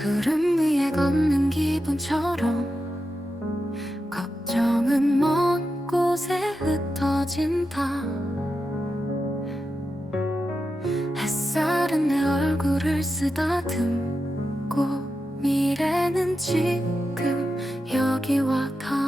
구름 위에 걷는 기분처럼 걱정은 먼 곳에 흩어진다. 햇살은 내 얼굴을 쓰다듬고 미래는 지금 여기와 다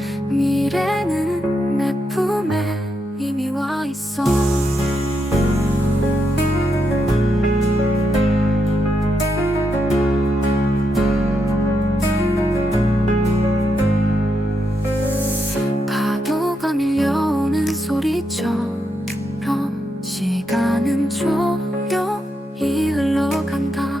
조용히 흘러간다.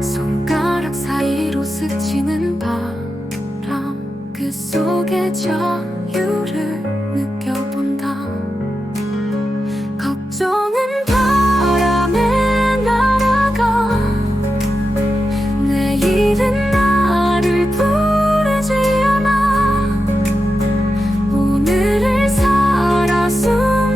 손가락 사이로 스치는 바람 그 속에 자유를 느껴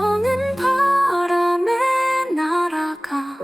정은 바람에 날아가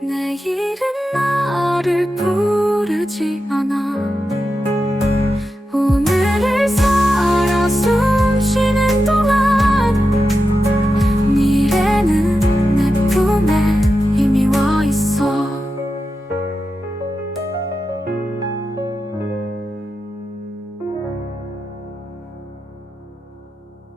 내일은 나를 부르지 않아